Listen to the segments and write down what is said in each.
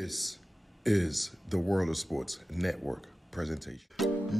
This is the World of Sports Network presentation.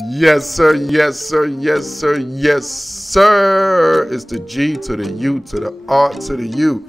Yes, sir. Yes, sir. Yes, sir. Yes, sir. It's the G to the U to the R to the U.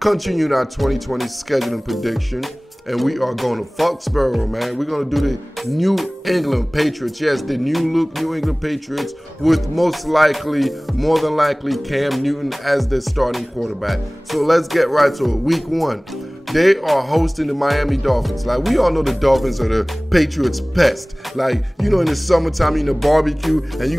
Continuing our 2020 scheduling prediction. And we are going to Foxborough, man. We're going to do the New England Patriots. Yes, the new look New England Patriots with most likely, more than likely, Cam Newton as the starting quarterback. So let's get right to it. Week one. They are hosting the Miami Dolphins. Like we all know the Dolphins are the Patriots pest. Like, you know, in the summertime you in a barbecue and you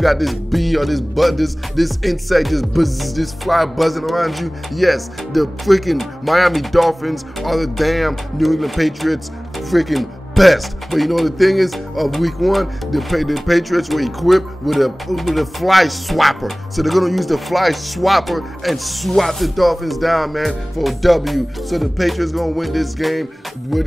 got this bee or this bud, this this insect just buzz, this fly buzzing around you. Yes, the freaking Miami Dolphins are the damn New England Patriots freaking best. But you know the thing is, of week one, the, the Patriots were equipped with a with a fly swapper. So they're gonna use the fly swapper and swap the Dolphins down, man, for a W. So the Patriots gonna win this game with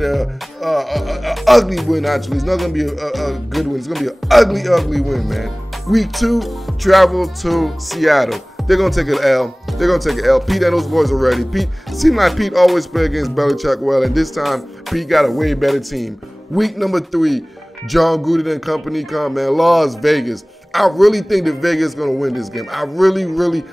a, a, a, a ugly win. Actually, it's not gonna be a, good win. It's gonna be an ugly, ugly win, man. Week two, travel to Seattle. They're gonna take an L. They're gonna take an L. Pete and those boys are ready. Pete seemed like Pete always play against Belichick well, and this time Pete got a way better team. Week number three, Jon Gruden and company come, man. Las Vegas. I really think that Vegas is gonna win this game. I really, really,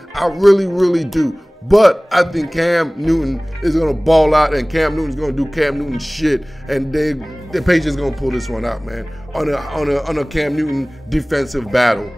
I really, really do. But I think Cam Newton is gonna ball out, and Cam Newton's gonna do Cam Newton shit, and they the Patriots gonna pull this one out, man. On a on a on a Cam Newton defensive battle.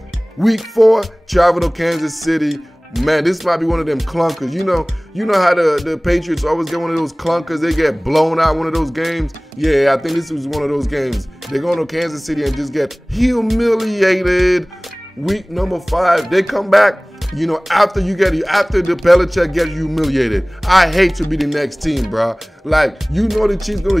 Week four, travel to Kansas City. Man, this might be one of them clunkers. You know, you know how the, the Patriots always get one of those clunkers. They get blown out one of those games. Yeah, I think this was one of those games. They're going to Kansas City and just get humiliated. Week number five, they come back you know, after you get after the Belichick gets humiliated. I hate to be the next team, bro. Like, you know the Chiefs gonna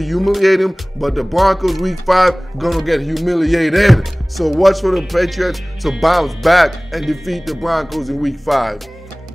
humiliate him, but the Broncos week five gonna get humiliated. So watch for the Patriots to bounce back and defeat the Broncos in week five.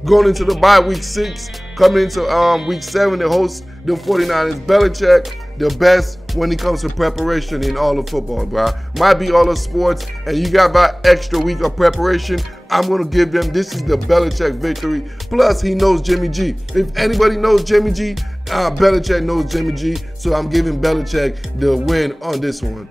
Going into the bye week six, coming into um, week seven, they host the 49ers. Belichick the best when it comes to preparation in all of football, bro. Might be all of sports, and you got about extra week of preparation. I'm gonna give them. This is the Belichick victory. Plus, he knows Jimmy G. If anybody knows Jimmy G, uh, Belichick knows Jimmy G. So I'm giving Belichick the win on this one.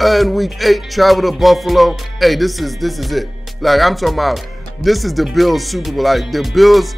And week eight, travel to Buffalo. Hey, this is this is it. Like I'm talking about. This is the Bills Super Bowl. Like the Bills,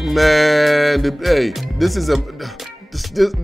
man. The, hey, this is a. This, this,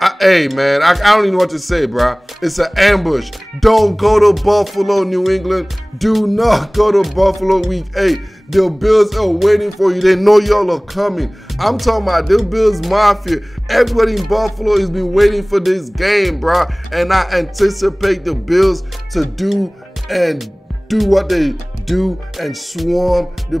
I, hey man, I, I, don't even know what to say, bro. It's an ambush. Don't go to Buffalo, New England. Do not go to Buffalo week eight. The Bills are waiting for you. They know y'all are coming. I'm talking about the Bills Mafia. Everybody in Buffalo has been waiting for this game, bro. And I anticipate the Bills to do and do what they do and swarm the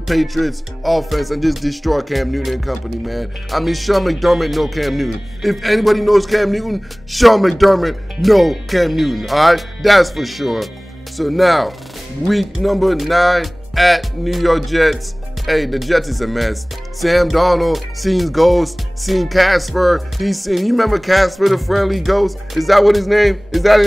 Patriots offense and just destroy Cam Newton and company, man. I mean, Sean McDermott know Cam Newton. If anybody knows Cam Newton, Sean McDermott know Cam Newton, all right? That's for sure. So now, week number nine at New York Jets. Hey, the Jets is a mess. Sam Darnold seen Ghost, seen Casper. He's seen. You remember Casper, the friendly ghost? Is that what his name? Is that his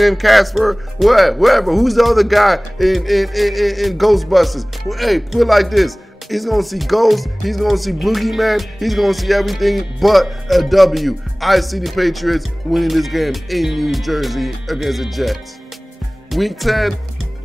name, Casper? What? Whatever. Who's the other guy in in in, in Ghostbusters? Well, hey, put like this. He's gonna see ghosts. He's gonna see boogeyman. He's gonna see everything but a W. I see the Patriots winning this game in New Jersey against the Jets. Week 10,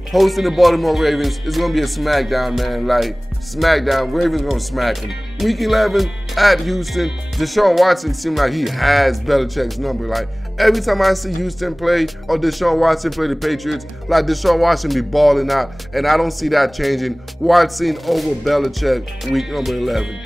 hosting the Baltimore Ravens. It's gonna be a smackdown, man. Like SmackDown, Ravens gonna smack him. Week 11 at Houston, Deshaun Watson seemed like he has Belichick's number. Like every time I see Houston play or Deshaun Watson play the Patriots, like Deshaun Watson be balling out, and I don't see that changing. Watson over Belichick, week number 11.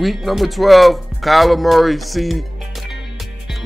Week number 12, Kyler Murray, see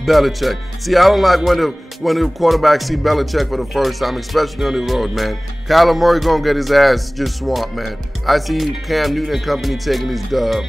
Belichick. See, I don't like when the when the quarterbacks see Belichick for the first time, especially on the road, man. Kyler Murray gonna get his ass just swamped, man. I see Cam Newton and company taking his dub.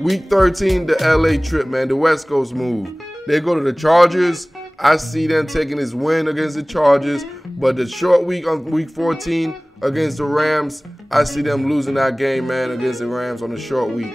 Week 13, the LA trip, man. The West Coast move. They go to the Chargers. I see them taking his win against the Chargers, but the short week on week 14 against the Rams, I see them losing that game, man, against the Rams on the short week.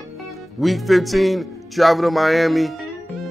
Week 15, travel to Miami.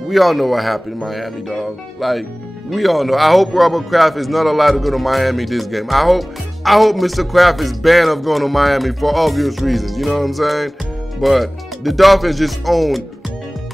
We all know what happened in Miami, dog. Like, we all know. I hope Robert Kraft is not allowed to go to Miami this game. I hope I hope Mr. Kraft is banned of going to Miami for obvious reasons. You know what I'm saying? But the Dolphins just own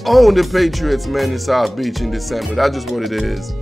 own the Patriots, man, in South Beach in December. That's just what it is.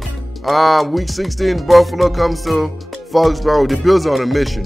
Um, week 16, Buffalo comes to Foxborough. The Bills are on a mission.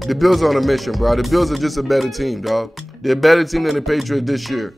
The Bills are on a mission, bro. The Bills are just a better team, dog. They're a better team than the Patriots this year.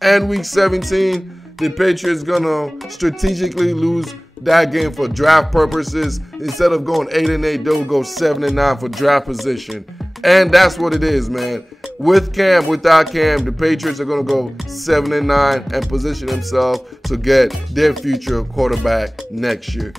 And week 17, the Patriots gonna strategically lose that game for draft purposes. Instead of going 8 and 8, they'll go 7 and 9 for draft position. And that's what it is, man. With Cam, without Cam, the Patriots are to go 7 and 9 and position themselves to get their future quarterback next year.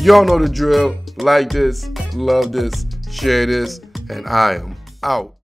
Y'all know the drill. Like this, love this, share this, and I am out.